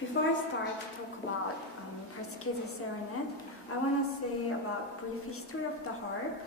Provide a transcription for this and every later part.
Before I start to talk about um, Persichetti Serenade, I want to say about brief history of the harp.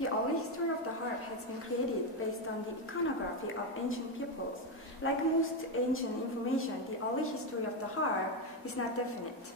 The early history of the harp has been created based on the iconography of ancient peoples. Like most ancient information, the early history of the harp is not definite.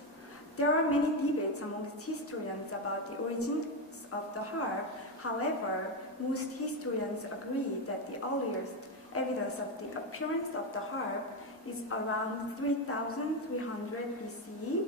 There are many debates amongst historians about the origins of the harp. However, most historians agree that the earliest evidence of the appearance of the harp is around 3300 BCE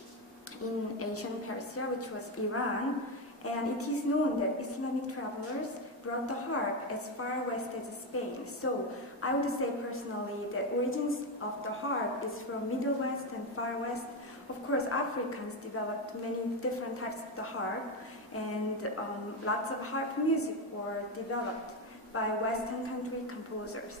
in ancient Persia, which was Iran, and it is known that Islamic travelers brought the harp as far west as Spain. So I would say personally that origins of the harp is from Middle West and Far West. Of course, Africans developed many different types of the harp, and um, lots of harp music were developed by Western country composers.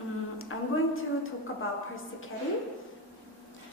Um, I'm going to talk about Persichetti.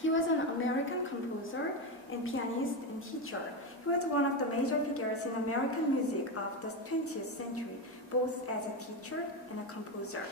He was an American composer and pianist and teacher. He was one of the major figures in American music of the 20th century, both as a teacher and a composer.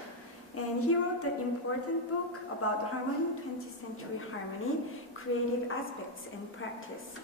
And he wrote the important book about harmony, 20th century harmony, creative aspects and practice.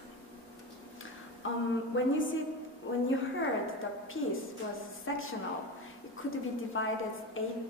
Um, when you see, when you heard the piece was sectional, it could be divided as eight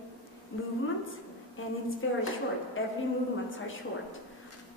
and it's very short. Every movements are short.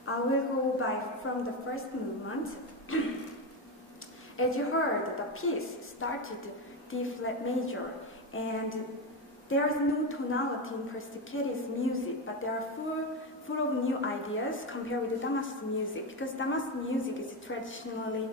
I will go by from the first movement. As you heard, the piece started D flat major, and there is no tonality in Persichetti's music, but they are full, full of new ideas compared with the Damase music, because Damase music is traditionally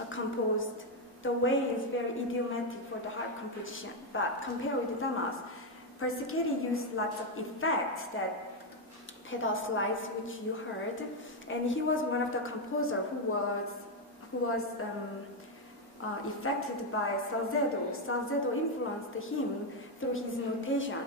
uh, composed. The way is very idiomatic for the harp composition, but compared with Damase, Persichetti used lots of effects that pedal slides, which you heard, and he was one of the composer who was who was um, uh, affected by Salzedo. Salzedo influenced him through his notation.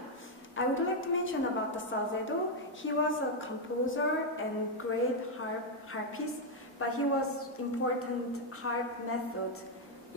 I would like to mention about the Salzedo. He was a composer and great harp harpist, but he was important harp method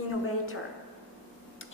innovator.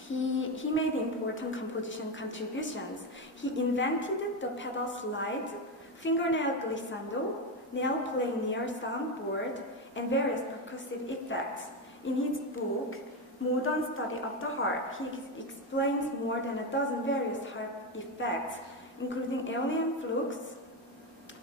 He, he made important composition contributions. He invented the pedal slide, fingernail glissando, nail playing near soundboard, and various percussive effects. In his book, Modern Study of the Harp, he explains more than a dozen various harp effects, including aeolian flux,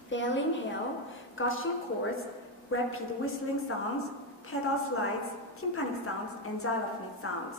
failing hail, gushing chords, rapid whistling sounds, pedal slides, tympanic sounds, and xylophonic sounds.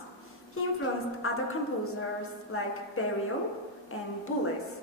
He influenced other composers like Berio and Boulez.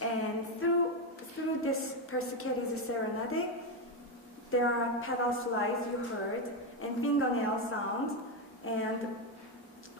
And through, through this Persichetti's Serenade, there are pedal slides you heard, and fingernail sounds, and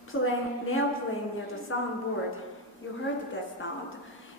playing, nail playing near the soundboard. You heard that sound.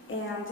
And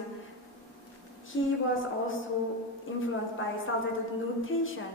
he was also influenced by Salzedo notation,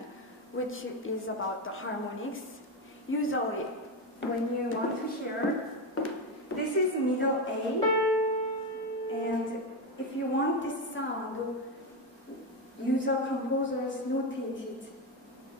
which is about the harmonics. Usually, when you want to hear, this is middle A, and if you want this sound, user composers notated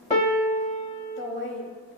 the way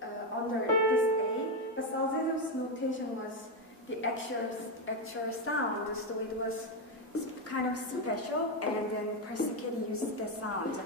uh, under this A, but Salzedo's notation was the actual, actual sound, so it was kind of special, and then Persichetti used the sound.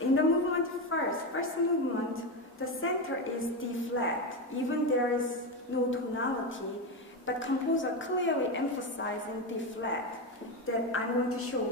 In the movement first, first movement, the center is D flat, even there is no tonality, but composer clearly emphasizing D flat that I'm going to show.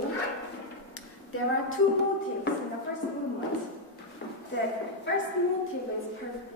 There are two motives in the first movement. The first motive is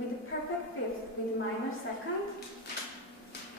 with perfect fifth with minor second,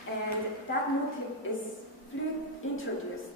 and that motive is flute introduced.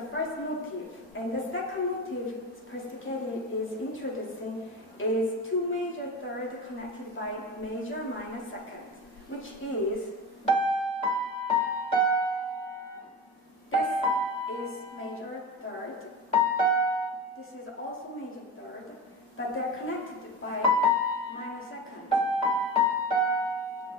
The first motive. And the second motive Persichetti is introducing is two major third connected by major minor second, which is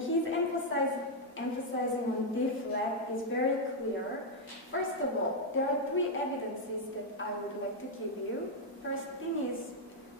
he's emphasizing, emphasizing on D flat is very clear. First of all, there are three evidences that I would like to give you. First thing is,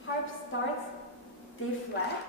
harp starts D flat.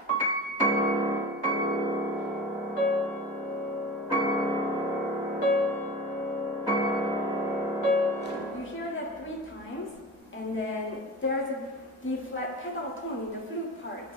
You hear that three times, and then there's a D flat pedal tone in the flute part,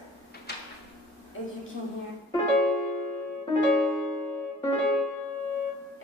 as you can hear.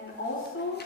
And also,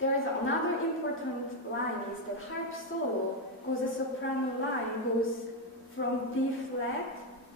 there is another important line is that harp solo goes a soprano line goes from D flat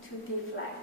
to D flat.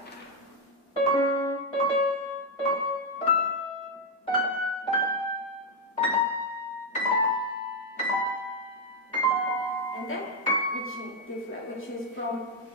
And then reaching D flat, which is from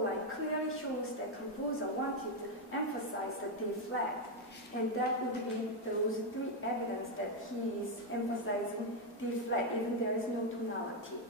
line clearly shows that composer wanted to emphasize the D flat. And that would be those three evidence that he is emphasizing D flat even there is no tonality.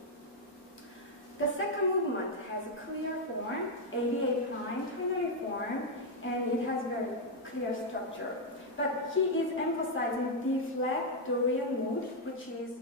The second movement has a clear form, ABA prime, ternary form, and it has very clear structure. But he is emphasizing D flat Dorian mode, which is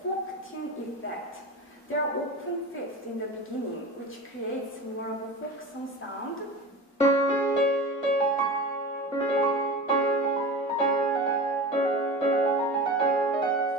is that folk tune effect. There are open fifths in the beginning, which creates more of a folk song sound.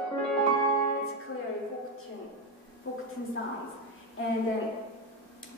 So it's clearly sounds. And then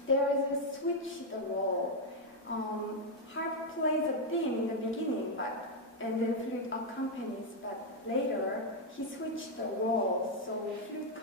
there is a switch the role. Um, harp plays a theme in the beginning, but and then flute accompanies. But later he switched the roles, so flute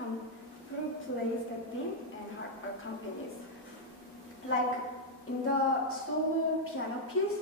flute plays the theme and harp accompanies. Like in the solo piano piece,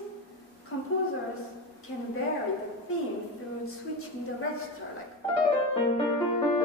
composers can vary the theme through switching the register, like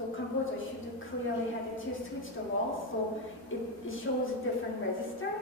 so composer should clearly have to switch the roles, so it, it shows different register,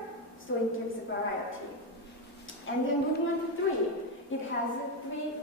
so it gives variety. And then movement three, it has a three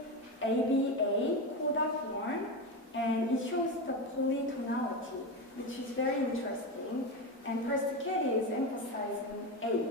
ABA coda form, and it shows the polytonality, which is very interesting. And Persichetti is emphasizing A,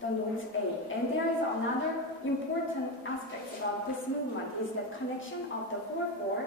the note A. And there is another important aspect about this movement is the connection of the 4-4,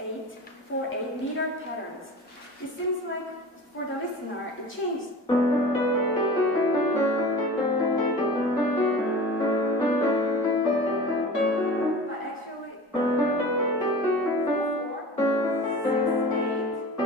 6-8, 4-8 meter patterns. It seems like for the listener, it changes. But actually, 4-4, 6-8,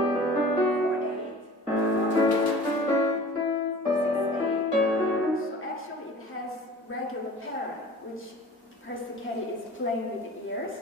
4-8, 6-8. So actually it has regular pattern, which Persichetti is playing with the ears.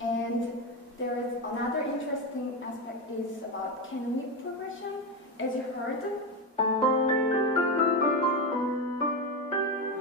And there is another interesting aspect is about canonic progression. As you heard,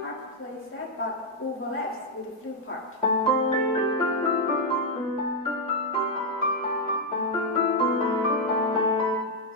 harp plays that but overlaps with the flute part.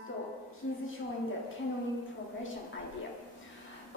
So he's showing the canonic progression idea.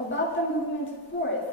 About the movement fourth,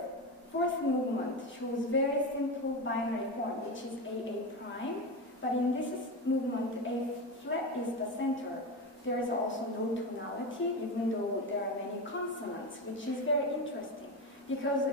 fourth movement shows very simple binary form, which is AA prime. But in this movement, A flat is the center. There is also no tonality, even though there are many consonants, which is very interesting. Because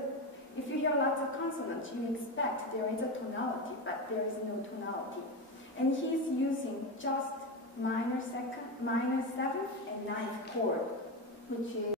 if you hear lots of consonants, you expect there is a tonality, but there is no tonality. And he's using just minor second, minor seventh, and ninth chord, which is